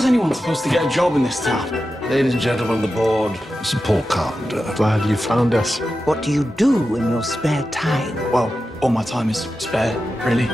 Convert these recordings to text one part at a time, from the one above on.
is anyone supposed to get a job in this town? Ladies and gentlemen of the board, Sir Paul Carpenter. Glad you found us. What do you do in your spare time? Well, all my time is spare, really.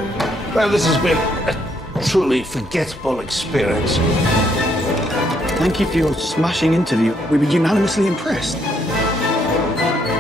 Well, this has been a truly forgettable experience. Thank you for your smashing interview. We were unanimously impressed.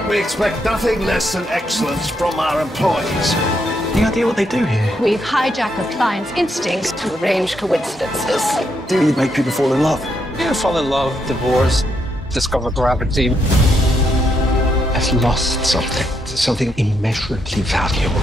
We expect nothing less than excellence from our employees. Any idea what they do here? We've hijacked a client's instincts to arrange coincidences. Do you make people fall in love? You fall in love, divorce, discover gravity. I've lost something, something immeasurably valuable.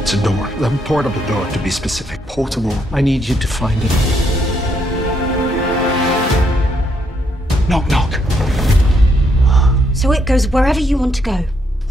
It's a door, a portable door to be specific. Portable. I need you to find it. Knock, knock. So it goes wherever you want to go.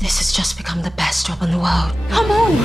This has just become the best job in the world. Come on!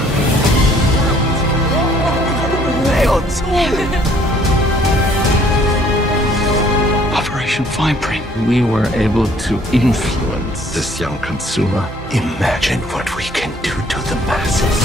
Operation Fine Print. We were able to influence this young consumer. Imagine what we can do to the masses.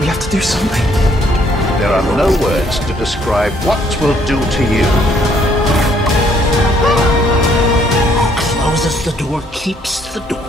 We have to do something. There are no words to describe what we'll do to you. Who closes the door keeps the door.